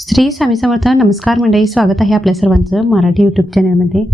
श्री स्वामी समर्थ नमस्कार मंडळी स्वागत आहे आपल्या सर्वांचं मराठी यूट्यूब चॅनलमध्ये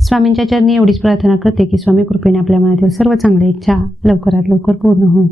स्वामींच्या चरणी एवढीच प्रार्थना करते की स्वामी कृपेने आपल्या मनातील सर्व चांगल्या इच्छा लवकरात लवकर पूर्ण हो.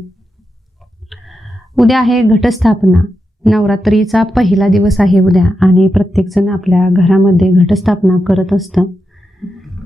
उद्या आहे घटस्थापना. नवरात्रीचा पहिला दिवस आहे उद्या आणि प्रत्येकजण आपल्या घरामध्ये घटस्थापना करत असतं.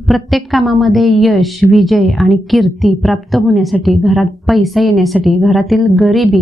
प्रत्येक कामामध्ये यश विजय आणि कीर्ती प्राप्त होण्यासाठी घरात पैसा येण्यासाठी घरातील गरिबी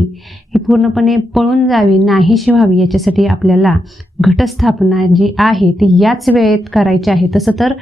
ही पूर्णपणे पळून जावी नाहीशी व्हावी याच्यासाठी आपल्याला घटस्थापना जी आहे ती याच वेळेत करायची आहे. तसं तर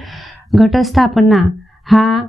घटस्थापना हा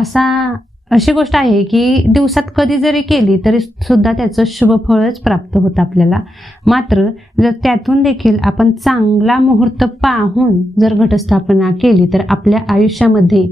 असा अशी गोष्ट आहे की दिवसात कधी जरी केली तरी सुद्धा त्याचं शुभफळच प्राप्त होतं आपल्याला. मात्र जर त्यातून देखील आपण चांगला मुहूर्त पाहून जर घटस्थापना केली तर आपल्या आयुष्यामध्ये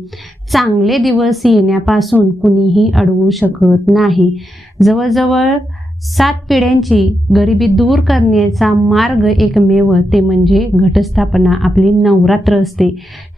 चांगले दिवस येण्यापासून कुणीही अडवू शकत नाही. जवळजवळ सात पिढ्यांची गरिबी दूर करण्याचा मार्ग एकमेव ते म्हणजे घटस्थापना. आपली नवरात्र असते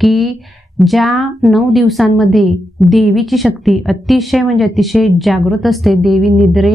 की ज्या नऊ दिवसांमध्ये देवीची शक्ती अतिशय म्हणजे अतिशय जागृत असते देवी निद्रे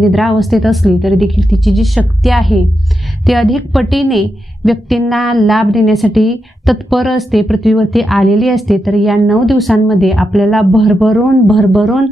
निद्रा अवस्थेत असली तरी देखील तिची जी शक्ती आहे ती अधिक पटीने व्यक्तींना लाभ देण्यासाठी तत्पर असते पृथ्वीवरती आलेली असते. तर या नऊ दिवसांमध्ये आपल्याला भरभरून भरभरून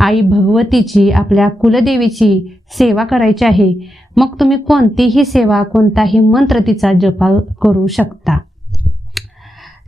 आई भगवतीची आपल्या कुलदेवीची सेवा करायची आहे. मग तुम्ही कोणतीही सेवा कोणताही मंत्र तिचा जपा करू शकता.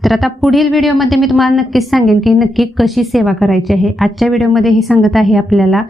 तर आता पुढील व्हिडिओमध्ये मी तुम्हाला नक्कीच सांगेन की नक्की कशी सेवा करायची आहे. आजच्या व्हिडिओमध्ये हे सांगत आहे आपल्याला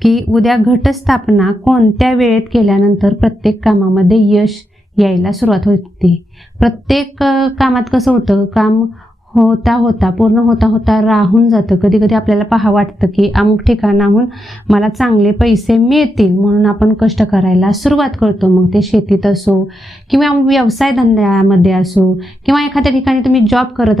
की उद्या घटस्थापना कोणत्या वेळेत केल्यानंतर प्रत्येक कामामध्ये यश यायला सुरुवात होते. प्रत्येक कामात कसं होतं? काम होता होता पूर्ण होता होता राहून जातं. कधी कधी आपल्याला पहा वाटतं की अमुक ठिकाणाहून मला चांगले पैसे मिळतील म्हणून आपण कष्ट करायला सुरुवात करतो. मग ते शेतीत असो किंवा व्यवसाय धंद्यामध्ये असो किंवा एखाद्या ठिकाणी तुम्ही जॉब करत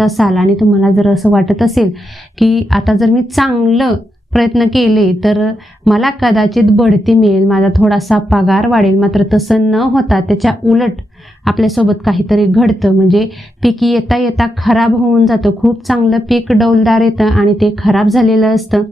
असाल आणि तुम्हाला जर असं वाटत असेल की आता जर मी चांगलं प्रयत्न केले तर मला कदाचित बढती मिळेल माझा थोडासा पगार वाढेल. मात्र तसं न होता त्याच्या उलट आपल्यासोबत काहीतरी घडतं. म्हणजे पीक येता येता खराब होऊन जातं. खूप चांगलं पीक डौलदार येतं आणि ते खराब झालेलं असतं.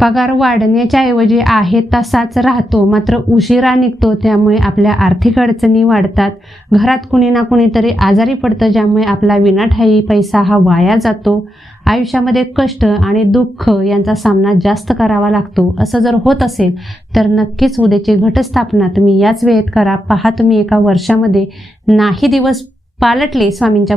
पगार वाढण्याच्या ऐवजी आहे तसाच राहतो. मात्र उशिरा निघतो त्यामुळे आपल्या आर्थिक अडचणी वाढतात. घरात कुणी ना कुणीतरी आजारी पडतं ज्यामुळे आपला विनाठाई पैसा हा वाया जातो. आयुष्यामध्ये कष्ट आणि दुःख यांचा सामना जास्त करावा लागतो. असं जर होत असेल तर नक्कीच उद्याची घटस्थापना तुम्ही याच वेळेत करा. पहा तुम्ही एका वर्षामध्ये नाही दिवस पालटले स्वामींच्या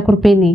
कृपेने.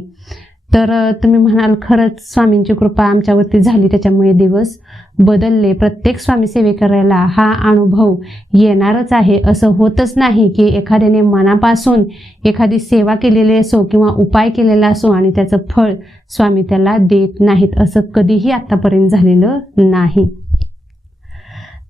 तर तुम्ही म्हणाल खरंच स्वामींची कृपा आमच्यावरती झाली त्याच्यामुळे दिवस बदलले. प्रत्येक स्वामी सेवेकऱ्याला करायला हा अनुभव येणारच आहे. असं होतच नाही की एखाद्याने मनापासून एखादी सेवा केलेली असो किंवा उपाय केलेला असो आणि त्याचं फळ स्वामी त्याला देत नाहीत. असं कधीही आतापर्यंत झालेलं नाही.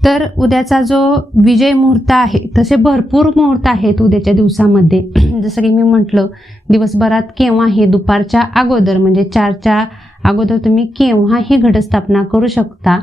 तर उद्याचा जो विजय मुहूर्त आहे तसे भरपूर मुहूर्त आहेत उद्याच्या दिवसामध्ये. जसं की मी म्हटलं दिवसभरात केव्हाही दुपारच्या अगोदर म्हणजे चारच्या अगोदर तुम्ही केव्हाही घटस्थापना करू शकता?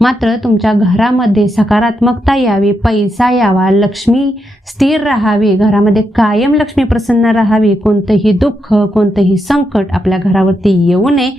मात्र तुमच्या घरामध्ये सकारात्मकता यावी पैसा यावा लक्ष्मी स्थिर राहावी घरामध्ये कायम लक्ष्मी प्रसन्न राहावी कोणतंही दुःख कोणतंही संकट आपल्या घरावरती येऊ नये.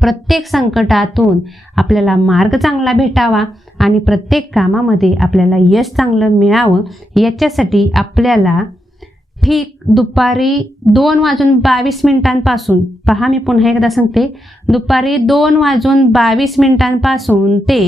प्रत्येक संकटातून आपल्याला मार्ग चांगला भेटावा आणि प्रत्येक कामामध्ये आपल्याला यश चांगलं मिळावं याच्यासाठी आपल्याला ठीक दुपारी दोन वाजून बावीस मिनिटांपासून पहा मी पुन्हा एकदा सांगते दुपारी दोन वाजून बावीस मिनिटांपासून ते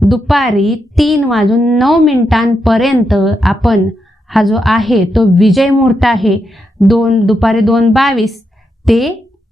दुपारी तीन वाजून नऊ मिनिटांपर्यंत आपण हा जो आहे तो विजय मुहूर्त आहे. दोन दुपारी दोन बावीस ते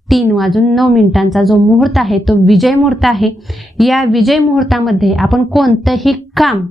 तीन वाजून नऊ मिनिटांचा जो मुहूर्त आहे तो विजय मुहूर्त आहे. या विजय मुहूर्तामध्ये आपण कोणतंही काम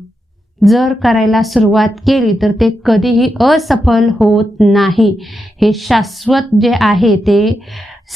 जर करायला सुरुवात केली तर ते कधीही असफल होत नाही. हे शाश्वत जे आहे ते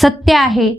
सत्य आहे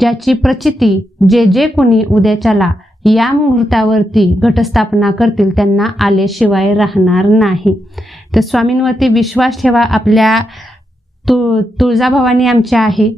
ज्याची प्रचिती जे जे कोणी उद्याच्याला या मुहूर्तावरती घटस्थापना करतील त्यांना आल्याशिवाय राहणार नाही. तर स्वामींवरती विश्वास ठेवा आपल्या तु तुळजाभवानी आमच्या आहे.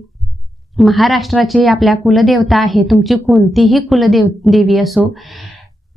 महाराष्ट्राची आपल्या कुलदेवता आहे. तुमची कोणतीही कुलदेव देवी असो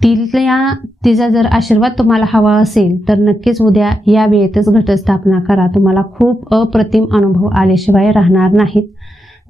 तिथल्या तिचा जर आशीर्वाद तुम्हाला हवा असेल तर नक्कीच उद्या या वेळेतच घटस्थापना करा. तुम्हाला खूप अप्रतिम अनुभव आल्याशिवाय राहणार नाहीत.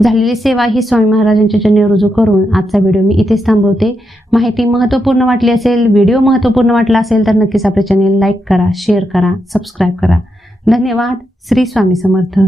झालेली सेवा ही स्वामी महाराजांच्या चरणी रुजू करून आजचा व्हिडिओ मी इथेच थांबवते. माहिती महत्त्वपूर्ण वाटली असेल व्हिडिओ महत्त्वपूर्ण वाटला असेल तर नक्कीच आपल्या चॅनेल लाईक करा शेअर करा सबस्क्राईब करा. धन्यवाद. श्री स्वामी समर्थ.